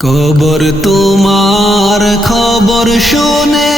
কবর তোমার খবর শুনে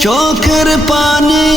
চোখের পানি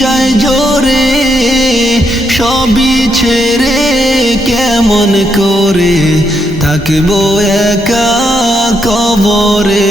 যায় জোরে, সবই ছেড়ে কেমন করে থাকব একা কবরে,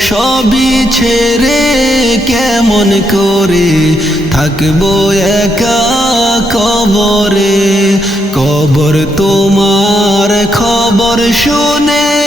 সবই ছেড়ে কেমন করে থাকব একা কবরে। কবর তোমার খবর শুনে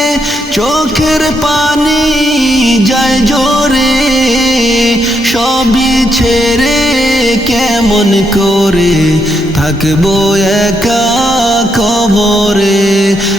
চোখের পানি যায় জোরে, সবই ছেড়ে কেমন করে থাকব একা কবরে?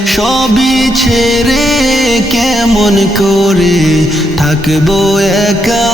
সবই ছেড়ে কেমন করে থাকব একা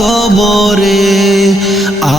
কবরে?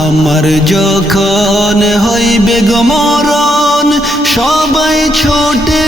আমার যখন হইবে গমরণ সবাই ছোটে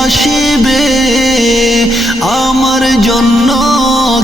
আসিবে। আমার জন্য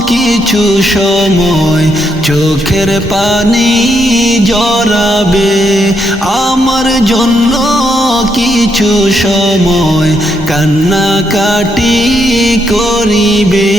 কিছু সময় চোখের পানি জড়াবে। আমার জন্য কিছু সময় কান্নাকাটি করিবে।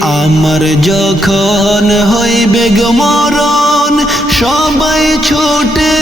আমার যখন হইবে গমরণ সবাই ছোটে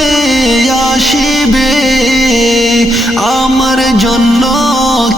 আসিবে। আমার জন্য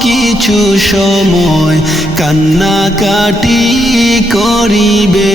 কিছু সময় কান্নাকাটি করিবে।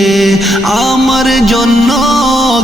আমার জন্য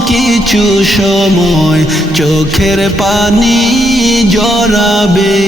কিছু সময় চোখের পানি জড়াবে।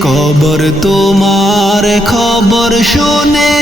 কবর তোমার খবর শুনে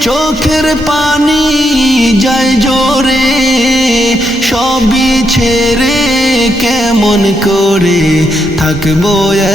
চোখের পানি যায় জোরে। সবই ছেড়ে কেমন করে থাকব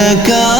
একা?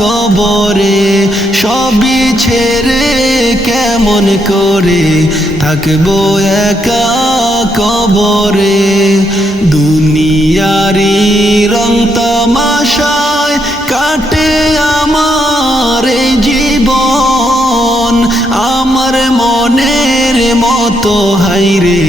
কবরে, সবই ছেড়ে কেমন করে থাকব একা কবরে? দুনিয়ারি রং তামাশায় কাটে আমার জীবন। আমার মনের মতো হাইরে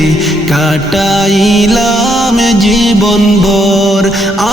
কাটাইলাম জীবন ভর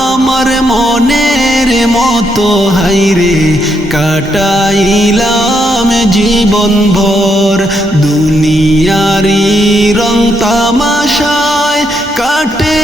আমার মনের মতো হাইরে কাটাইলাম জীবন ভর দুনিয়ারি রং তামাশায় কাটে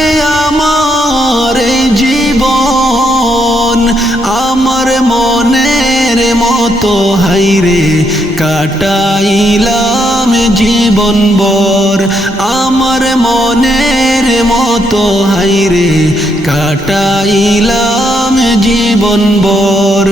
আমার জীবন। আমার মনের মতো হাইরে কাটাইলাম জীবন বর আমার মনের মতো হাইরে কাটাইলাম জীবন বর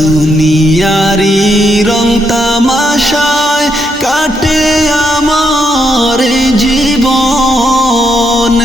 দুনিয়ারি রং তামাশায় কাটে আমার জীবন।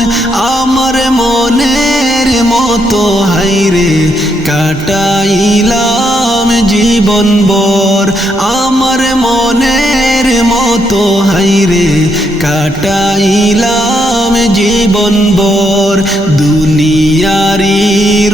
আমার মনের মতো হাইরে কাটাইলাম জীবন বর আমার মনের মতো হাইরে কাটাইলাম জীবন বর দুনিয়ারি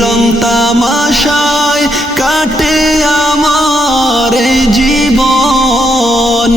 রং তামাশায় কাটে আমার জীবন।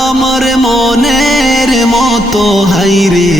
আমার মনের মতো হাইরে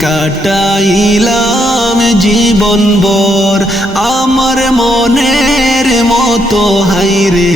কাটাইলাম জীবন বর আমার মনের মতো হাইরে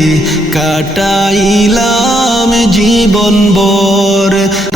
কাটাইলাম জীবন বর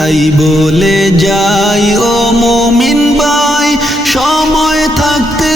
তাই বলে যাই, ও মুমিন ভাই, সময় থাকতে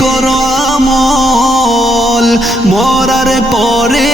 করো আমল। মরার পরে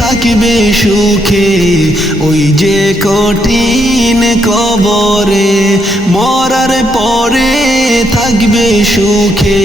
থাকবে সুখে, ওই যে কঠিন কবরে। মরার পরে থাকবে সুখে,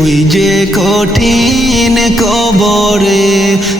ওই যে কঠিন কবরে।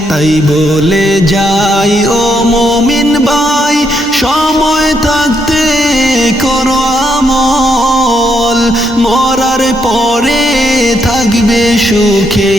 তাই বলে যাই, ও মমিন ভাই সময় থাকতে করো আমল। মরার পরে থাকবে সুখে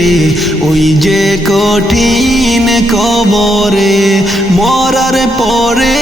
ওই যে কঠিন কবরে। মরার পরে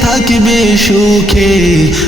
থাকবে সুখে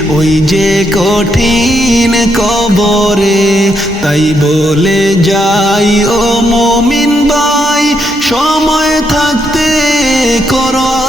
ওই যে কঠিন কবরে। তাই বলে যাই, ও মমিন ভাই, সময় থাকতে করো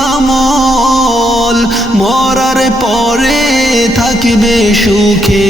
থাকবে সুখে,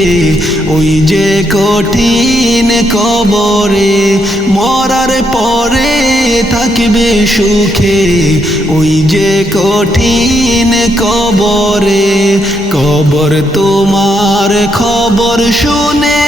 ওই যে কঠিন কবরে, মরার পরে থাকবে সুখে, ওই যে কঠিন কবরে। কবর তোমার খবর শুনে,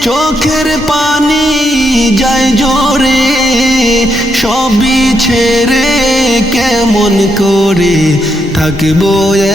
চোখের পানি যায় জোরে, সবই ছেড়ে কেমন করে থাকব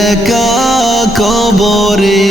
একা? কবরে,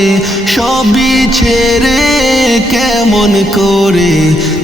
সবই ছেড়ে কেমন করে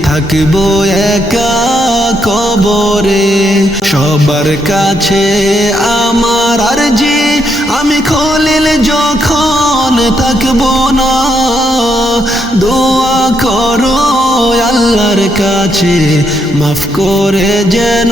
থাকব একা কবরে? সবার কাছে আমার আর আরজি, আমি খলিল যখন থাকব না। দোয়া করো আল্লাহর কাছে, মাফ করে যেন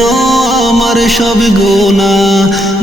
আমার সব গোনা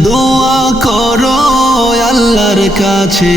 দোয়া করো আল্লাহর কাছে,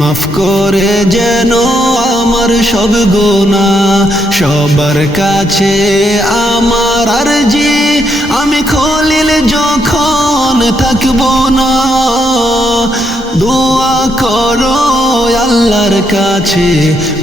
মাফ করে যেন আমার সব গোনা সবার কাছে আমার আরজি, আমি খলিল যখন থাকব না। দোয়া করো আল্লাহর কাছে,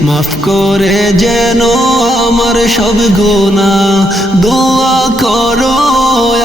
মাফ করে যেন আমার সব গোনা দোয়া করো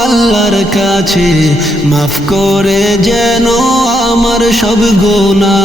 আল্লাহর কাছে, মাফ করে যেন আমার সব গোনা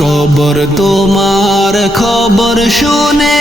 কবর তোমার খবর শুনে,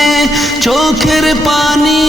চোখের পানি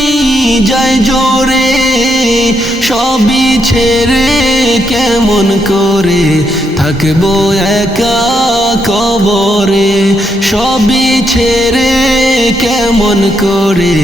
যায় জোরে, সবই ছেড়ে কেমন করে থাকব একা কবরে, সবই ছেড়ে কেমন করে?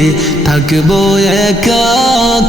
থাকব একা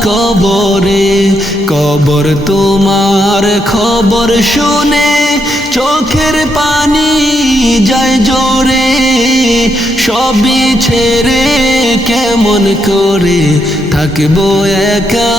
কবরে, কবর তোমার খবর শুনে চোখের পানি যায় জোরে। সবই ছেড়ে কেমন করে থাকব একা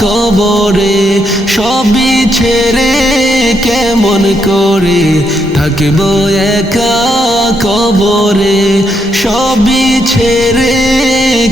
কবরে? সবই ছেড়ে কেমন করে থাকব একা কবরে? সবই ছেড়ে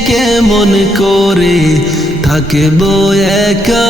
কেমন করে থাকব একা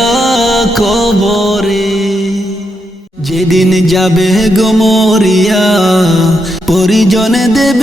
কবরে? যেদিন যাবে গোমরিয়া পরিজনে দেবে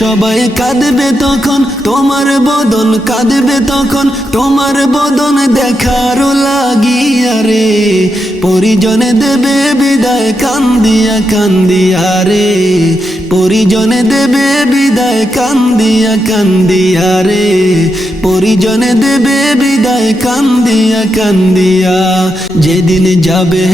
সবাই কাঁদবে তখন, তোমার বদন কাঁদবে তখন, তোমার বদন দেখার লাগিয়া রে। পরিজনে দেবে বিদায়, কান্দিয়া কান্দিয়া রে। পরিজনে দেবে বিদায়, কান্দিয়া কান্দিয়া রে। পরিজনে দেবে বিদায়, কান্দিয়া কান্দিয়া। যেদিন যাবে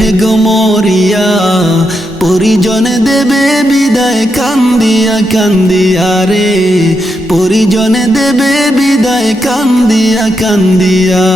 গোমরিয়া পরিজনে দেবে বিদায় কান্দিয়া কান্দিয়া রে। পরিজন দেবে বিদায় কান্দিয়া কান্দিয়া।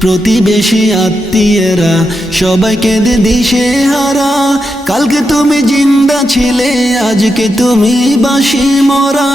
প্রতিবেশী আত্মীয়রা সবাইকে দে দিশে হারা। কালকে তুমি জিন্দা ছিলে, আজকে তুমি বাসি মরা।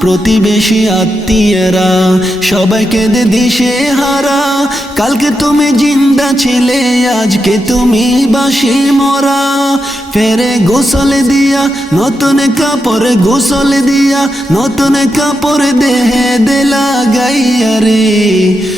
প্রতিবেশী আত্মীয়রা সবাইকে দে দিশে হারা। কালকে তুমি জিন্দা ছিলে, আজকে তুমি বাসি মরা। ফেরে গোসল দিয়া, নতুন কাপড় গোসল দিয়া, নতুন কাপড় দেহে দেলা গাইয়া রে।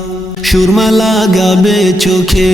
সুরমা লাগাবে চোখে,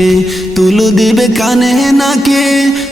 তুলো দিবে কানে, নাকে।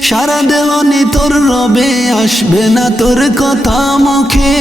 সারা দেহ তোর রবে, আসবে না তোর কথা মুখে।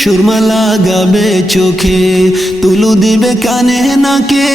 সুরমা লাগাবে চোখে, তুলো দিবে কানে, নাকে।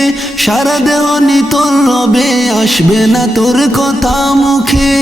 সারা দেহ তোর রবে, আসবে না তোর কথা মুখে।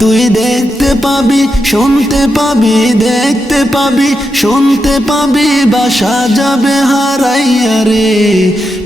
তুই দেখতে পাবি, শুনতে পাবি, দেখতে পাবি, শুনতে পাবি, বাসা যাবে হারাইয়া রে।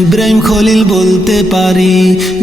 ইব্রাহিম খলিল বলতে পারি,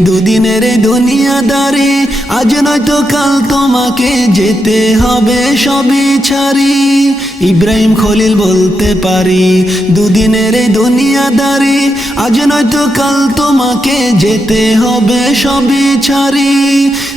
দুদিনের দুনিয়াদারি, আজ নয়তো কাল তোমাকে যেতে হবে সবই ছাড়ি। ইব্রাহিম খলিল বলতে পারি, দুদিনের দুনিয়াদারি, আজ নয়তো কাল তোমাকে যেতে হবে সবই ছাড়ি।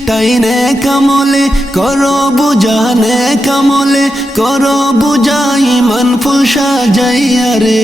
তাই নে কামলে করো বুঝা নে কামলে করো বুঝা, ইমান ফুল সাজাইয়া রে।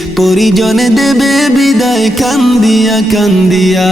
পরিজনে দেবে বিদায়, কান্দিয়া কান্দিয়া।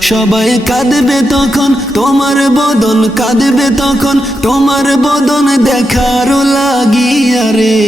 সবাই কাঁদবে তখন তোমার বদন, কাঁদবে তখন তোমার বদন দেখার লাগিয়া রে।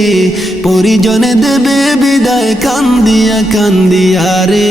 পরিজনে দেবে বিদায়, কান্দিয়া কান্দিয়া রে।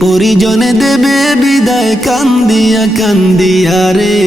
পরিজনে দেবে বিদায়, কান্দিয়া কান্দিয়া রে।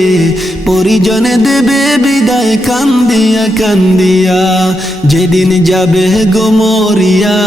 পরিজনে দেবে বিদায়, কান্দিয়া কান্দিয়া। যেদিন যাবে গোমরিয়া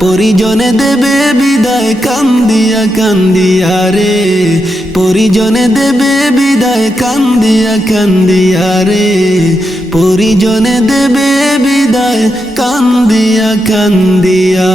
পরিজনে দেবে বিদায়, কান্দিয়া কান্দিয়া রে। পরিজনে দেবে বিদায়, কান্দিয়া কান্দিয়া রে। পরিজনে দেবে বিদায়, কান্দিয়া কান্দিয়া।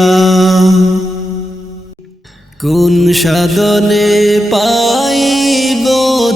কোন সাধনে পাইব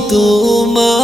তোমায়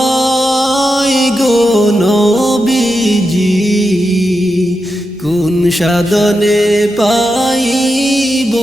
সাধনে পাইব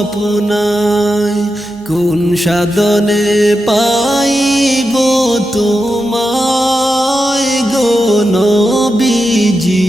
আপনায় কোন সাধনে পাইব তোমায় গো নবীজি?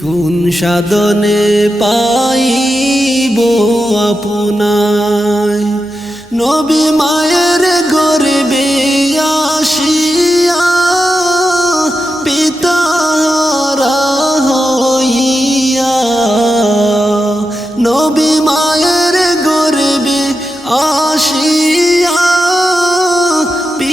কোন সাধনে পাইব আপনায় নবী মায়ের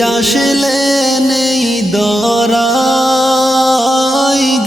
আসলেন এই দরাই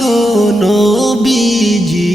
গো নবীজি।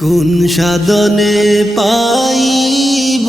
কোন সাধনে পাইব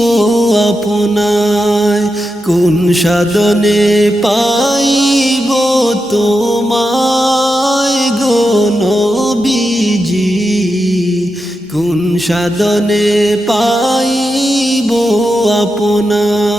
আপনায়? কোন সাধনে পাইব তোমায় গো নবীজি? কোন সাধনে পাইব আপনায়?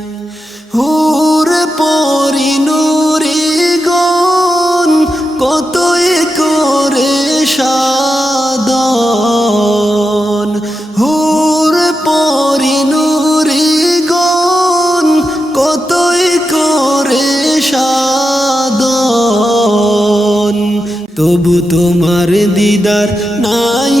দিদার নাই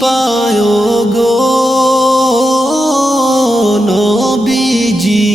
পায় গো নবীজি,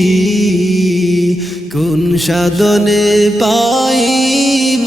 কোন সাধনে পাইব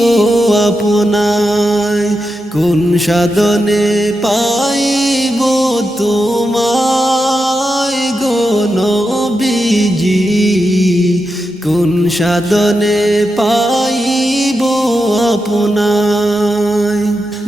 আপনায়? কোন সাধনে পাইব তোমায় গো নবীজি? কোন সাধনে পাইব আপনায়?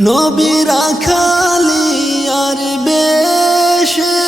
নবী রাখালি আর বেশে,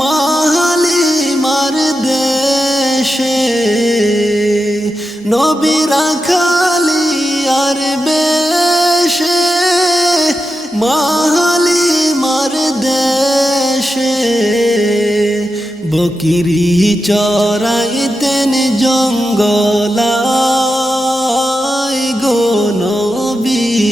মাহালি মার দেশে। নবী রাখালি আর বেশে, মাহালি মার দেশে। বকিরি চরাইতেন জঙ্গলায়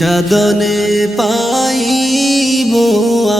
সাধনে পাইব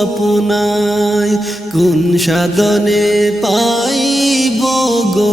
আপনায় কোন সাধনে পাইব গো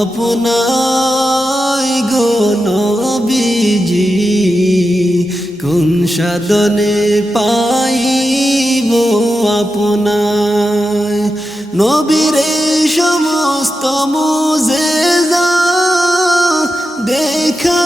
আপনায় গো নবীজি? কোন সাধনে পাইব আপনায় নবীর সমস্ত মুজেজা দেখা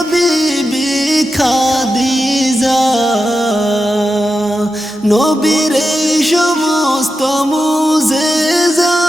সমস্ত মুজেজা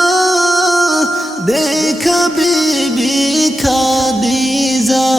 দেখা বিবি খাদিজা।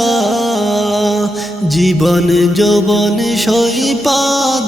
জীবন যৌবন সইপা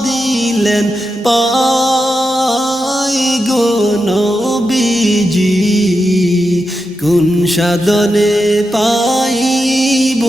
দিলেন পাই গো নবীজি। কোন সাধনে পাইব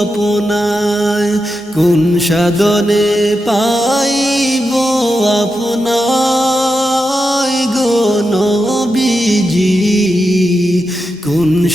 আপনায় কোন সাধনে পাইব আপনায়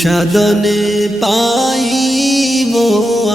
সাধনে পাইব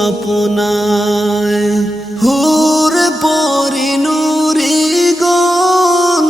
আপনায়। হুর পরি নুরি গন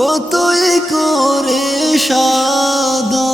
কতই করে সাধন।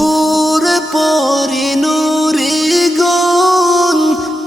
হুর পরি নুরি গন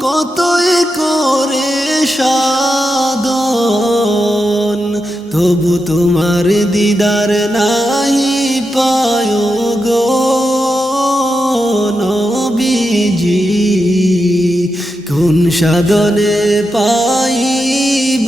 কতই করে সাধন। তবু তোমার দিদার নাহি কোন সাধনে পাইব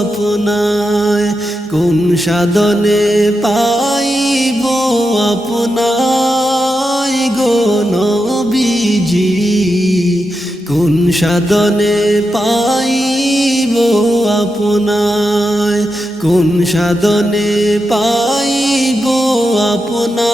আপনায়? কোন সাধনে পাইব আপনায় গো নবীজি? কোন সাধনে পাইব আপনায়? কোন সাধনে পাইব আপনায়?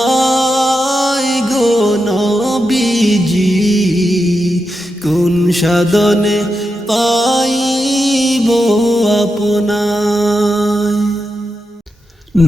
সাধনে পাইব আপনায়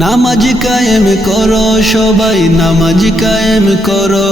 নামাজ কায়েম করো সবাই, নামাজ কায়েম করো।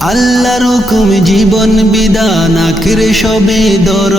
আল্লাহর হুকুম জীবন বিধান আখরে সবে ধর।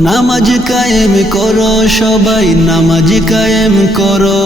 নামাজ কায়েম করো সবাই, নামাজ কায়েম করো।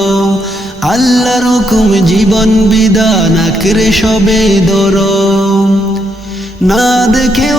আল্লাহর হুকুম জীবন বিধান আখরে সবে ধর। না দেখে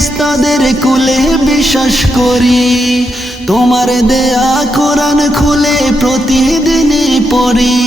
ফেরেস্তাদের কুলে বিশ্বাস করি। তোমার দেয়া কোরআন খুলে প্রতিদিনই পড়ি।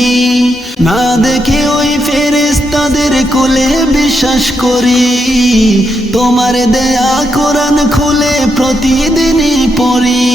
না দেখে ওই ফেরেস্তাদের কুলে বিশ্বাস করি। তোমার দেয়া কোরআন খুলে প্রতিদিনই পড়ি।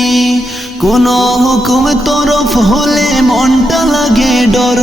কোন হুকুম তরফ হলে মনটা লাগে ডর।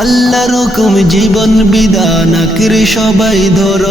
আল্লাহর হুকুম জীবন বিধান আকরে সবাই ধর।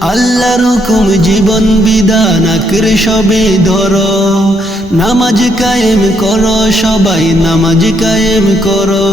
আল্লাহর হুকুম জীবন বিধান আকরে সবে ধর। নামাজ কায়েম করো সবাই, নামাজ কায়েম করো।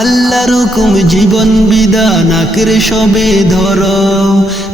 আল্লাহ হুকুম জীবন বিধান আকরে সবে ধর।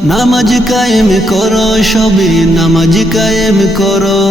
নামাজ কায়েম করো সবে নামাজ কায়েম করো।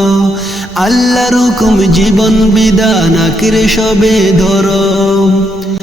আল্লাহর হুকুম জীবন বিধান আকরে সবে ধর।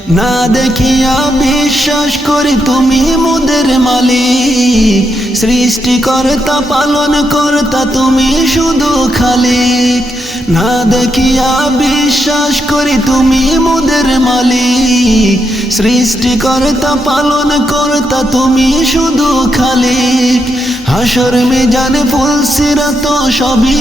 না দেখিয়া বিশ্বাস করি তুমি মুদের মালিক। সৃষ্টিকর্তা পালন কর্তা তুমি শুধু খালিক। না দেখিয়া বিশ্বাস করি তুমি মুদের মালিক। সৃষ্টিকর্তা পালন কর্তা তুমি শুধু খালিক। হাসর মেজান ফুল সিরাত সবই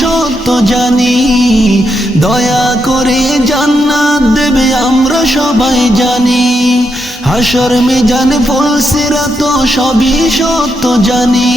সত্য জানি। দয়া করে জান্নাত দেবে আমরা সবাই জানি। হাসর মেজান ফুল সিরাত সবই সত্য জানি।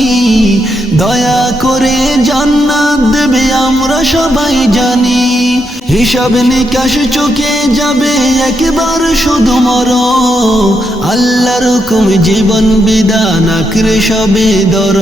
দয়া করে জান্নাত দেবে আমরা সবাই জানি। হিসাব নিকাশ চোখে যাবে একবার শুধু মর আল্লাহর হুকুম জীবন বিধান আখরে সবে দর।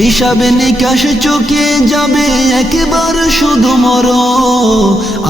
হিসাব নিকাশ চোখে যাবে একবার শুধু মর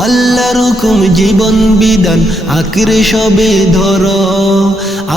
আল্লাহর হুকুম জীবন বিধান আখরে সবে ধর।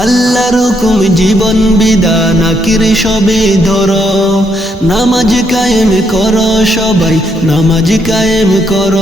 আল্লাহর হুকুম জীবন বিধান আখরে সবে ধর। নামাজ কায়েম কর সবাই, নামাজ কায়েম কর।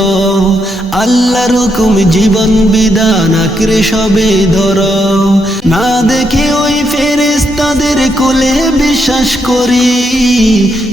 আল্লাহর হুকুম জীবন বিধান আখরে সবে ধর। না দেখে ওই ফেরেস্তা তাদের কোলে বিশ্বাস করি।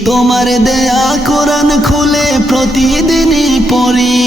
তোমার দেয়া কোরআন খুলে প্রতিদিনই পড়ি।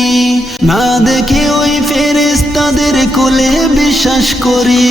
না দেখে ওই ফেরেস তাদের কোলে বিশ্বাস করি।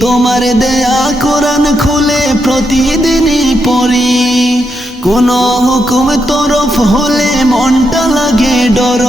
তোমার দেয়া কোরআন খুলে প্রতিদিনই পড়ি। কোন হুকুম তরফ হলে মনটা লাগে ডর।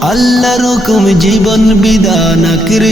আল্লাহর হুকুম জীবন বিধান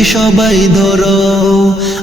সবাই ধর।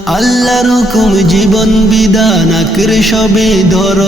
আল্লাহর হুকুম জীবন বিধান আকরে সবে ধর।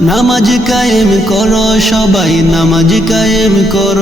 নামাজ কায়েম কর, সবাই নামাজ কায়েম কর।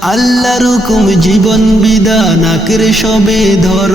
আল্লাহর হুকুম জীবন বিধান আকরে সবে ধর।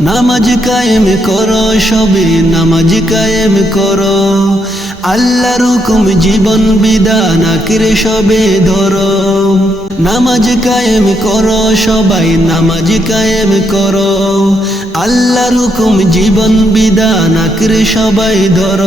নামাজ কায়েম কর, সবে নামাজ কায়েম কর। আল্লাহর হুকুম, জীবন বিধান আকরে সবে ধর। নামাজ কায়েম কর সবাই, নামাজ কায়েম কর। আল্লাহর হুকুম, জীবন বিধান সবাই ধর।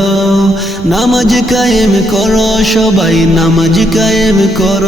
নামাজ কায়েম কর সবাই, নামাজ কায়েম কর।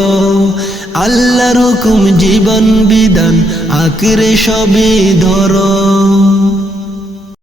আল্লাহর হুকুম, জীবন বিধান আকরে সবে ধর।